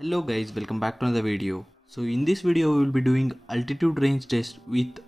Hello guys, welcome back to another video. So in this video we will be doing altitude range test with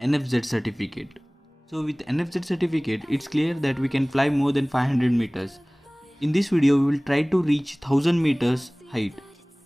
NFZ certificate. So with NFZ certificate it's clear that we can fly more than 500 meters. In this video we will try to reach 1000 meters height.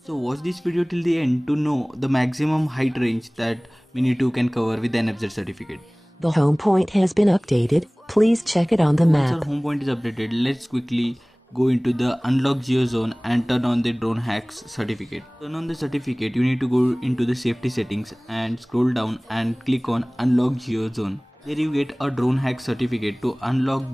So watch this video till the end to know the maximum height range that Mini 2 can cover with NFZ certificate. The home point has been updated. Please check it on the Once map. our home point is updated, let's quickly go into the unlock geo zone and turn on the drone hacks certificate. Turn on the certificate, you need to go into the safety settings and scroll down and click on unlock geo zone. There you get a drone hack certificate to unlock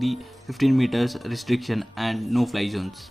the 15 meters restriction and no fly zones.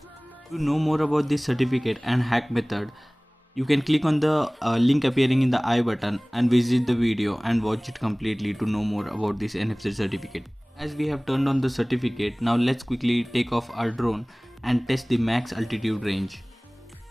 To know more about this certificate and hack method, you can click on the uh, link appearing in the I button and visit the video and watch it completely to know more about this NFZ certificate. As we have turned on the certificate, now let's quickly take off our drone and test the max altitude range.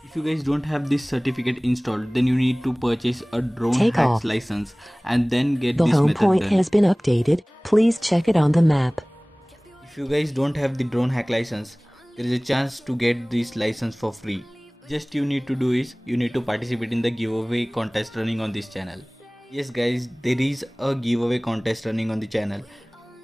If you guys don't have this certificate installed, then you need to purchase a drone Take hacks off. license and then get The this home method point done. has been updated. Please check it on the map. If you guys don't have the drone hack license, there is a chance to get this license for free. Just you need to do is you need to participate in the giveaway contest running on this channel. Yes guys, there is a giveaway contest running on the channel.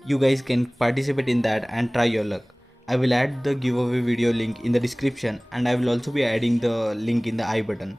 You guys can participate in that and try your luck. I will add the giveaway video link in the description and I will also be adding the link in the i button.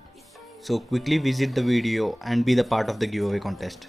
So quickly visit the video and be the part of the giveaway contest.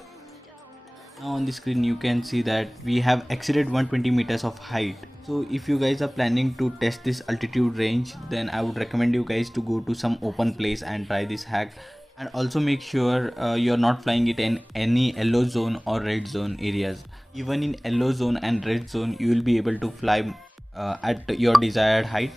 Now on the screen you can see that we have exceeded 120 meters of height. So if you guys are planning to test this altitude range then I would recommend you guys to go to some open place and try this hack and also make sure uh, you're not flying it in any yellow zone or red zone areas. Even in yellow zone and red zone you will be able to fly at your desired height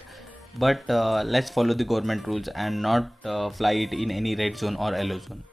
but uh, let's follow the government rules and not uh, fly it in any red zone or yellow zone.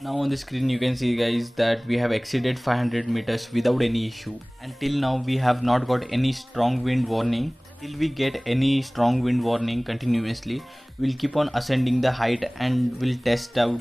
Now on the screen you can see guys that we have exceeded 500 meters without any issue. Until now we have not got any strong wind warning. Till we get any strong wind warning continuously, we'll keep on ascending the height and we'll test out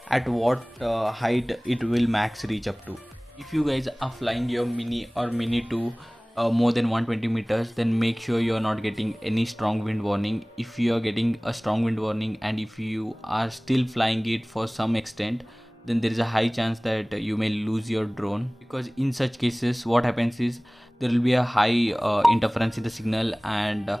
at what uh, height it will max reach up to. If you guys are flying your mini or mini 2 uh, more than 120 meters then make sure you are not getting any strong wind warning. If you are getting a strong wind warning and if you are still flying it for some extent then there is a high chance that you may lose your drone. Because in such cases what happens is there will be a high uh, interference in the signal and uh,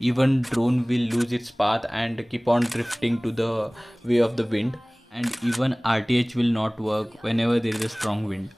even drone will lose its path and keep on drifting to the way of the wind. And even RTH will not work whenever there is a strong wind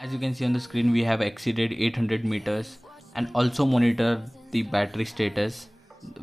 as you can see on the screen we have exceeded 800 meters and also monitor the battery status.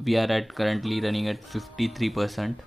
We are at currently running at 53 percent.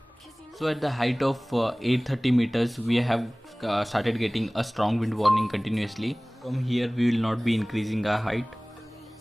So at the height of uh, 830 meters we have uh, started getting a strong wind warning continuously. From here we will not be increasing our height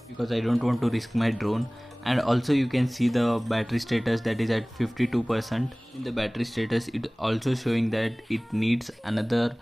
because i don't want to risk my drone. And also you can see the battery status that is at 52 percent. In the battery status it also showing that it needs another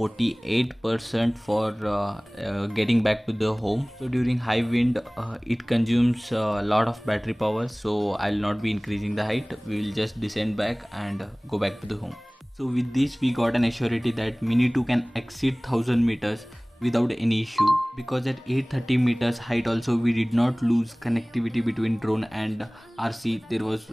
48% for uh, uh, getting back to the home. So during high wind uh, it consumes a lot of battery power so i'll not be increasing the height. We will just descend back and go back to the home. So with this we got an assurity that mini 2 can exceed 1000 meters without any issue. Because at 830 meters height also we did not lose connectivity between drone and rc there was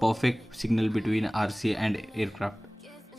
perfect signal between rc and aircraft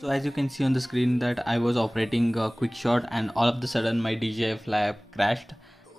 so as you can see on the screen that I was operating a quick shot and all of the sudden my DJI Fly app crashed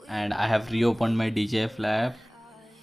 and I have reopened my DJI Fly app.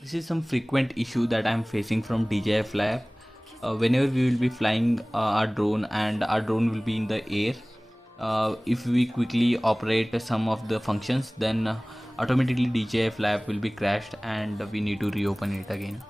This is some frequent issue that I'm facing from DJI Fly app. Uh, whenever we will be flying uh, our drone and our drone will be in the air, uh, if we quickly operate some of the functions then automatically DJI Fly app will be crashed and we need to reopen it again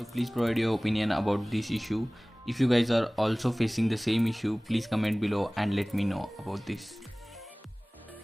so please provide your opinion about this issue if you guys are also facing the same issue please comment below and let me know about this.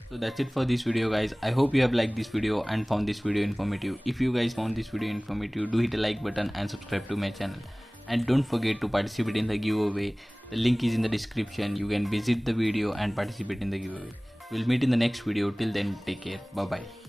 So that's it for this video guys. I hope you have liked this video and found this video informative. If you guys found this video informative do hit a like button and subscribe to my channel. And don't forget to participate in the giveaway. The link is in the description. You can visit the video and participate in the giveaway. We'll meet in the next video. Till then take care. Bye bye